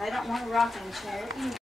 I don't want a rocking chair.